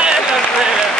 Vai,